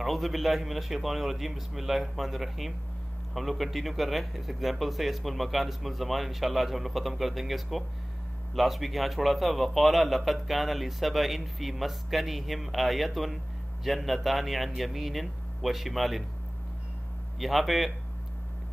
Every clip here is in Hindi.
अऊज़बिल्लिमिनशैतानिर्रजीम बिस्मिल्लाहिर्रहमानिर्रहीम हम लोग कंटिन्यू कर रहे हैं इस एग्जांपल से इसमुल मकान इसमुल ज़मान इंशाल्लाह आज हम लोग ख़त्म कर देंगे इसको। लास्ट वीक यहाँ छोड़ा था, वक़ाला लक़द कान लिसबइन फ़ी मस्कनिहिम आयतुन जन्नतान अन यमीन व शिमालिन. यहाँ पे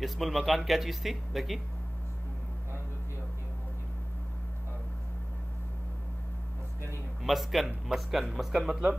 इसमुल मकान क्या चीज़ थी? देखिए। मस्कन मस्कन। मस्कन मतलब?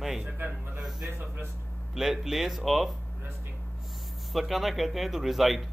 नहीं। प्लेस ऑफ़ सकाना कहते हैं तो रिजाइड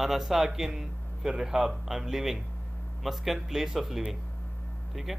अनसाकिन फिर रिहाब आई एम लिविंग मस्कन प्लेस ऑफ़ लिविंग ठीक है?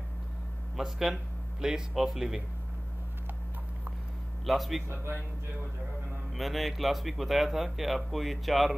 मस्कन place of living last week मैंने एक लास्ट वीक बताया था कि आपको ये चार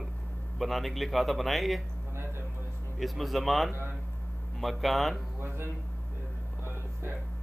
बनाने के लिए कहा था बनाए ये? इसमें। जमान मकान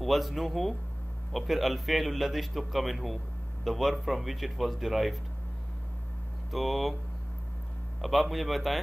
वजनू और फिर अल्फ़ेलदिश तो कमिन हूँ the work from which it was derived तो अब आप मुझे बताएँ,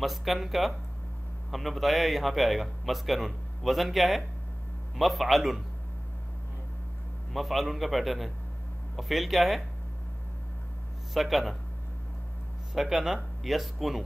मस्कन का, हमने बताया यहाँ पे आएगा मस्कन वज़न क्या है? मफ आलुन मफ आलुन का पैटर्न है। और फेल क्या है? सकना। सकना यस्कुनु।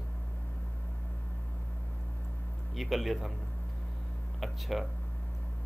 ये कर लिया था हमने। अच्छा।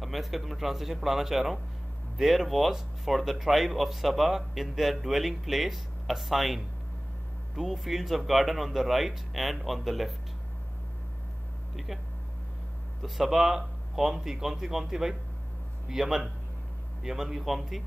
अब मैं इसका तुम्हें ट्रांसलेशन पढ़ाना चाह रहा हूँ। There was for the tribe of Saba in their dwelling place a sign two fields of garden on the right and on the left ठीक है? तो सबा कौम थी। कौन सी कौम थी भाई? यमन। यमन की कौम थी।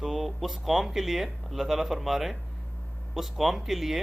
तो उस कौम के लिए, अल्लाह ताला फरमा रहे हैं, उस कौम के लिए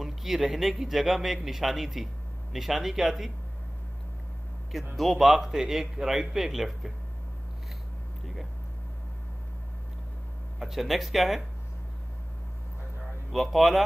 उनकी रहने की जगह में एक निशानी थी। निशानी क्या थी? कि दो बाग थे, एक राइट पे, एक लेफ़्ट पे ठीक है अच्छा नेक्स्ट क्या है? वकौला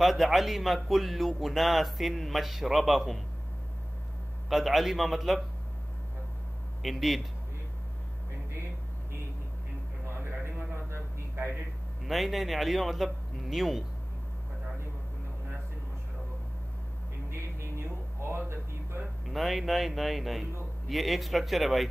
कद अलीम कुल्लु उनासिन मशरबहुम. कद अलीमा मतलब? इंडीड नहीं नहीं नहीं अलीमा मतलब न्यू नहीं नहीं नहीं नहीं. ये एक स्ट्रक्चर है भाई.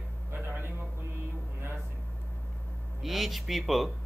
ईच पीपल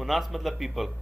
उनास मतलब पीपल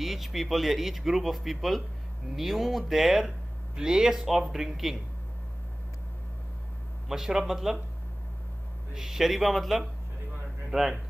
ईच पीपल या each group of people knew their place of drinking मशरब मतलब शरीबा मतलब ड्रैंक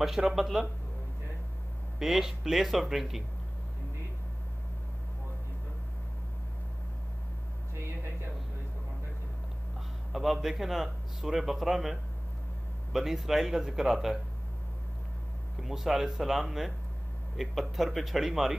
मशरब मतलब पेश प्लेस ऑफ़ ड्रिंकिंग अब आप देखें ना सूर्य बकरा में बनी इसराइल का ज़िक्र आता है कि मूसा सलाम ने एक पत्थर पे छड़ी मारी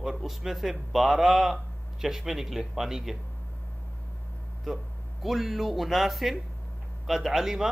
और उसमें से बारह चश्मे निकले पानी के। तो कुल्लू उनासिन कद आलिमा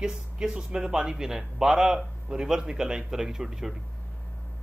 किस किस उसमें से पानी पीना है? बारह रिवर्स निकल हैं एक तरह की छोटी छोटी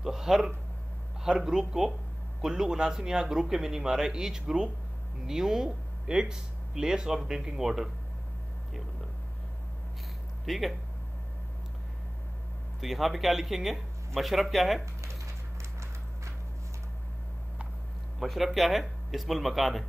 तो हर हर ग्रुप को कुल्लू उनासिन यहाँ ग्रुप के मीनिंग मारा है। Each group knew its place of drinking water ठीक है? तो यहाँ पे क्या लिखेंगे? मशरब क्या है? मशरब क्या है? इसमुल मकान है।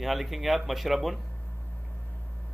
यहाँ लिखेंगे आप मशरबुन।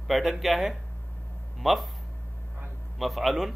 पैटर्न क्या है? मफ मफआलुन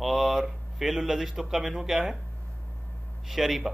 और फेलुल्लजिश तो का मेनू क्या है? शरीबा।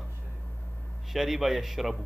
शरीबा यशरबू।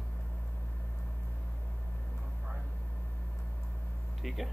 ठीक है?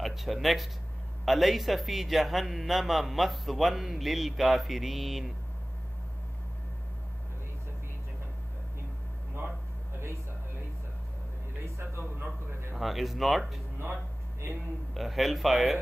अच्छा नेक्स्ट अलई सफी जहन्नम मसवन लिल काफिरीन। हाँ। इज़ नॉट हेल फायर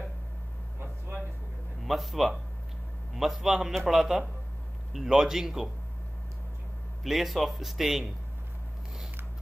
मसवा मसवा। हमने पढ़ा था लॉजिंग को। प्लेस ऑफ़ स्टेइंग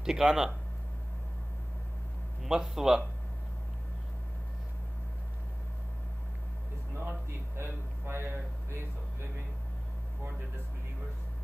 ठिकाना। मसवा।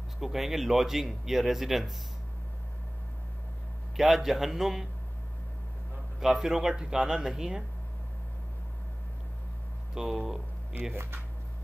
इसको कहेंगे लॉजिंग या रेजिडेंस क्या जहन्नुम काफिरों का ठिकाना नहीं है? तो ये है।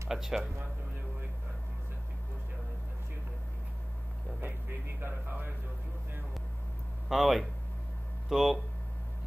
अच्छा। हाँ भाई। तो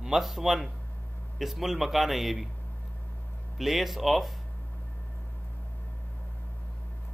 मसवन इसमुल मकान है ये भी। Place of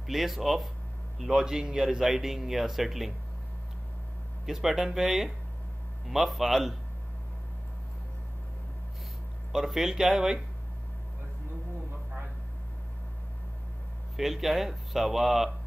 place of lodging या रिजाइडिंग या सेटलिंग किस पैटर्न पे है ये? मफअल और फेल क्या है भाई? फेल क्या है? सवा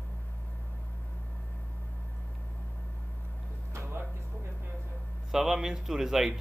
सवा मीन्स टू रिजाइड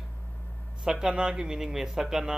सकना की मीनिंग में, सकना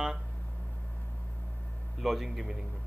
लॉजिंग की मीनिंग में.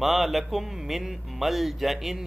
मा लकुम मिन मल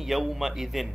यौम इदिन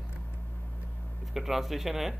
इसका ट्रांसलेशन है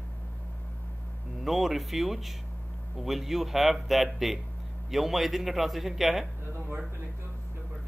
no refuge will you have that day यौम इदिन का ट्रांसलेशन क्या है?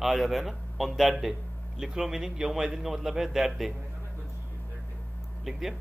आ जाता है ना ऑन दैट डे लिख लो मीनिंग यौम इदिन का मतलब है दैट डे लिख दिया?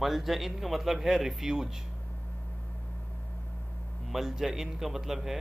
मलजइन का मतलब है? रिफ्यूज मलजइन का मतलब है?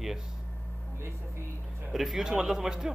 यस रिफ्यूज का मतलब समझते हो?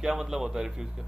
क्या मतलब होता है रिफ्यूज का?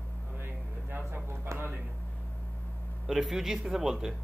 रिफ्यूजीज किसे बोलते हैं?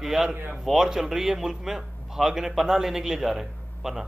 कि यार वॉर चल रही है मुल्क में भागने पना लेने के लिए जा रहे हैं। पना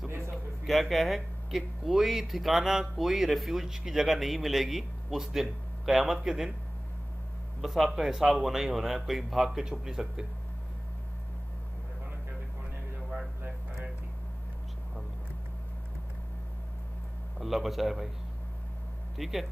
तो क्या क्या है? कि कोई ठिकाना कोई रेफ्यूज की जगह नहीं मिलेगी उस दिन कयामत के दिन। बस आपका हिसाब होना ही होना है कोई भाग के छुप नहीं सकते। अल्लाह बचाए भाई। ठीक है?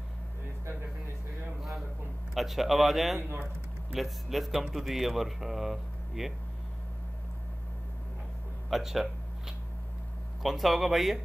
अच्छा अब आ जाए। Let's let's come to the our ये। अच्छा। कौन सा होगा भाई ये?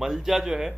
मलजा जो है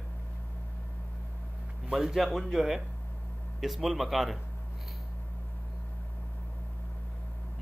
मलजा उन जो है, इसमुल मकान है।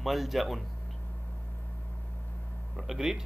मलजा उन। अग्रीड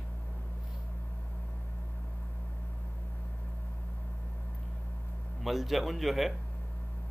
मलजा उन जो है,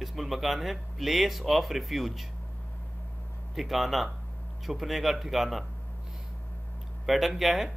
इसमुल मकान है प्लेस ऑफ़ रिफ्यूज ठिकाना, छुपने का ठिकाना। पैटर्न क्या है?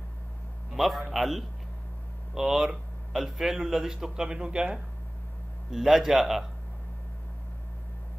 मफ अल और अल्फेलिश तुक्का मिनू क्या है? लजा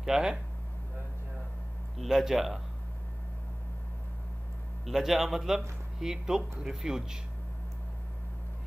क्या है लजा लजा मतलब he took refuge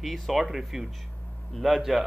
he sought refuge लजा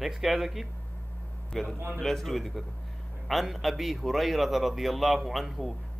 नेक्स्ट क्या है जकी लेट्स डू इट अन अबी हुरैरा रदियल्लाहु अन्हु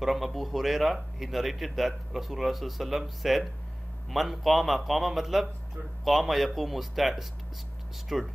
from Abu Huraira he narrated that Rasulullah sallallahu said man qama qama मतलब qama yaqumu stood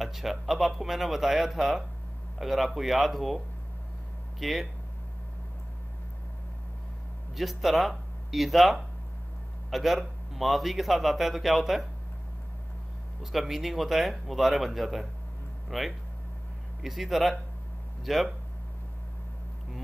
अच्छा अब आपको मैंने बताया था अगर आपको याद हो कि जिस तरह ईजा अगर माजी के साथ आता है तो क्या होता है उसका मीनिंग होता है मुदारे बन जाता है राइट इसी तरह जब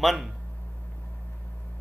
मन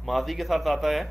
माजी के साथ आता है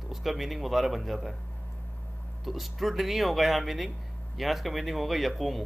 तो उसका मीनिंग मुदारे बन जाता है। तो स्टूड नहीं होगा यहाँ मीनिंग यहाँ इसका मीनिंग होगा यकूमू।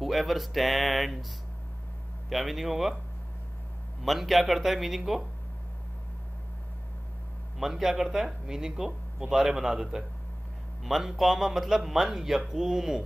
हुएवर स्टैंड क्या मीनिंग होगा? मन क्या करता है मीनिंग को? मन क्या करता है? मीनिंग को मुतारे बना देता है। मन कौमा मतलब मन यकूमु।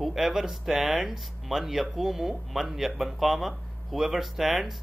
whoever stands man yaqumu man man qama whoever stands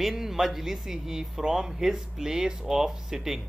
min majlisihi from his place of sitting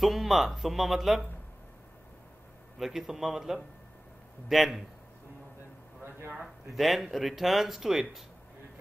summa summa मतलब देखिए summa मतलब then then returns to it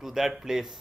to that place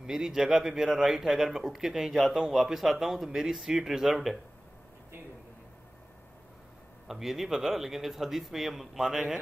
मेरी जगह पे मेरा राइट है अगर मैं उठ के कहीं जाता हूँ वापस आता हूँ तो मेरी सीट रिजर्व्ड है अब ये नहीं पता लेकिन इस हदीस में ये माने हैं।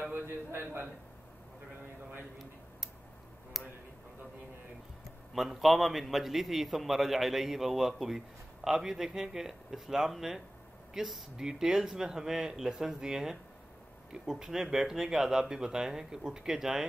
मन कौमा मिन मजलिस ही सुम रजा अलैहि व हुवा कुबी। आप ये देखें कि इस्लाम ने किस डिटेल्स में हमें लेसन्स दिए हैं कि उठने बैठने के आदाब भी बताए हैं कि उठ के जाएँ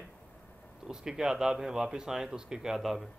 तो उसके क्या आदाब हैं वापस आएँ तो उसके क्या आदाब हैं।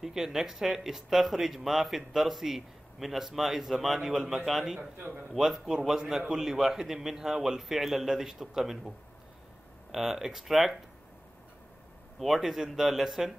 ठीक है नेक्स्ट है इस्तखरिज मा फि दरसी मिन अस्मा ज़मानी वल मकानी वज़कुर वज़न कुल्ली वाहिद मिनहा वल फ़िअल अल्लज़ी इश्तक़ मिनहु extract what is in the lesson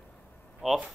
of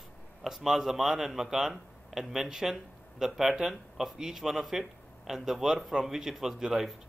asma zaman and makan and mention the pattern of each one of it and the verb from which it was derived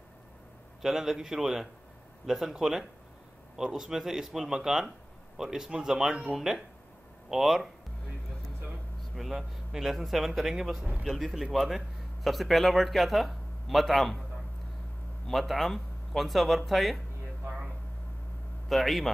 चलें देखिए शुरू हो जाएँ लेसन खोलें और उसमें से इसमुल मकान और इसमुल जमान ढूंढें और बिस्मिल्लाह नहीं लेसन सेवन करेंगे बस जल्दी से लिखवा दें। सबसे पहला वर्ड क्या था? मतआम मतआम कौन सा वर्ब था ये? तईमा।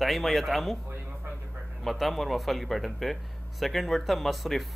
तईमा यतामू। मतम और मफल के पैटर्न पे। सेकंड वर्ड था मसरिफ।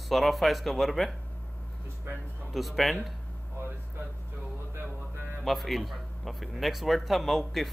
सरफा इसका वर्ब है। टू स्पेंड मफइल मफइल नेक्स्ट वर्ड था मौकिफ।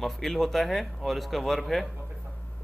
मफइल होता है और इसका वर्ब है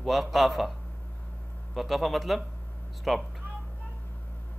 वक़िफ़ा। वकाफा मतलब stopped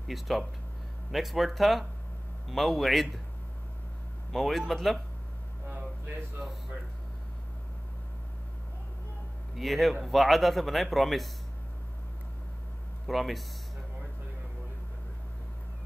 he stopped next word था मऊइद। मऊइद मतलब ये है वादा से बनाए प्रॉमिस प्रॉमिस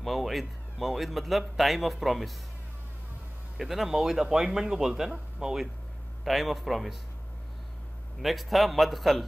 मऊइद। मऊइद मतलब टाइम ऑफ़ प्रॉमिस कहते हैं ना मऊइद अपॉइंटमेंट को बोलते हैं ना मऊइद। टाइम ऑफ़ प्रॉमिस नेक्स्ट था मदखल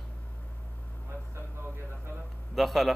दखला दखला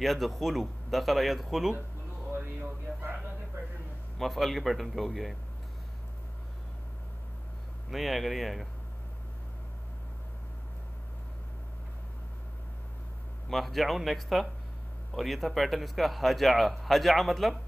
यदखिलु दखला यदखुलु मफअल के पैटर्न पे हो गया है नहीं आएगा नहीं आएगा महजाउन नेक्स्ट था और ये था पैटर्न इसका हजा हजा मतलब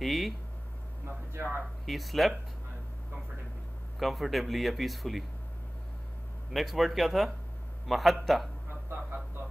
है ही ही स्लेप्ट कंफर्टेबली या पीसफुली नेक्स्ट वर्ड क्या था? महत्ता हत्ता हत्ता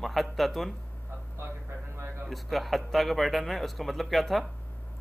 महत्तातुन हत्ता के पैटर्न में आएगा इसका हत्ता का पैटर्न है उसका मतलब क्या था?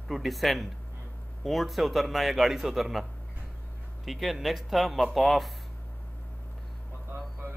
To descend hmm. ऊँट से उतरना या गाड़ी से उतरना। ठीक है नेक्स्ट था मताफ ताफा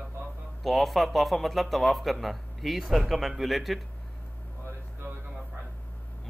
तोहफा तोहफा मतलब तवाफ करना। ही सरकम एम्बुलेटेड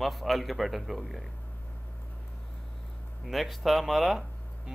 मफ अल के पैटर्न पे हो गया ये। नेक्स्ट था हमारा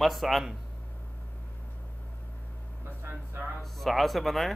मसन सा सा बनाए।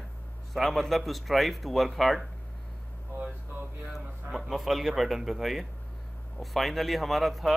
सा मतलब to strive to work hard मफअल के पैटर्न पे था ये। और फाइनली हमारा था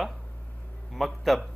मकतब।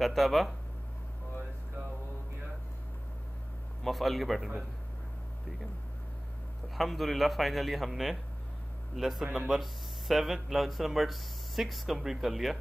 कतब। मफअल के पैटर्न पे था। ठीक है। ना अल्हम्दुलिल्लाह फाइनली हमने lesson number seven lesson number six complete कर लिया।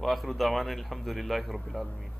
वाखरुदावान दावान अल्हम्दुलिल्लाह रब्बिल आलमीन।